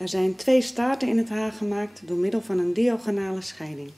Er zijn twee staarten in het haar gemaakt door middel van een diagonale scheiding.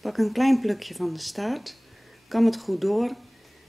Pak een klein plukje van de staart, kam het goed door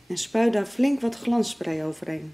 en spuit daar flink wat glansspray overheen.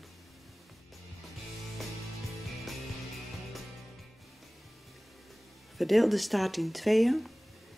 Verdeel de staart in tweeën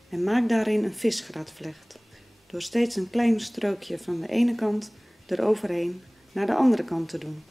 en maak daarin een visgraatvlecht door steeds een klein strookje van de ene kant eroverheen naar de andere kant te doen.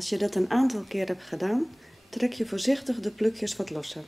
Als je dat een aantal keer hebt gedaan, trek je voorzichtig de plukjes wat losser.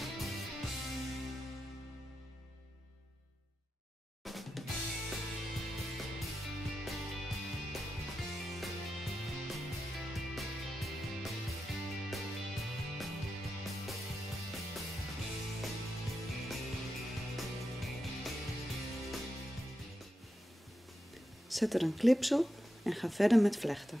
Zet er een clips op en ga verder met vlechten.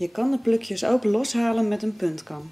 Je kan de plukjes ook loshalen met een puntkam.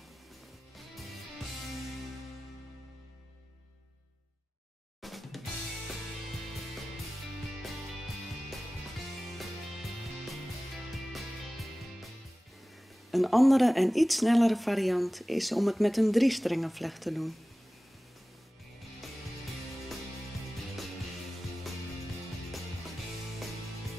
Een andere en iets snellere variant is om het met een driestrengenvlecht te doen.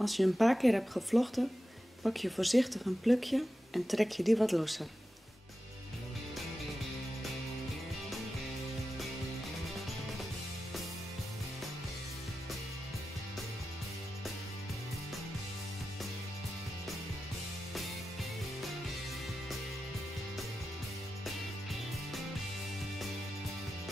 Als je een paar keer hebt gevlochten, pak je voorzichtig een plukje en trek je die wat losser.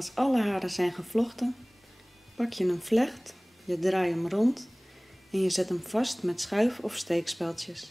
Als alle haren zijn gevlochten, pak je een vlecht, je draait hem rond en je zet hem vast met schuif- of steekspeltjes.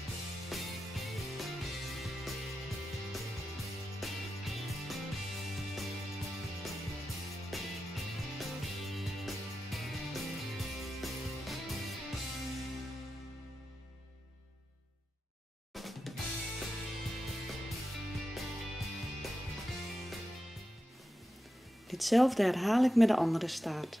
Hetzelfde herhaal ik met de andere staart.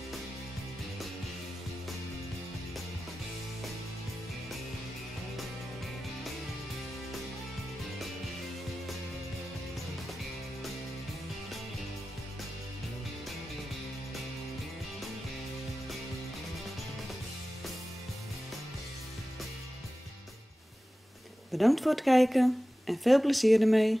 Bedankt voor het kijken en veel plezier ermee.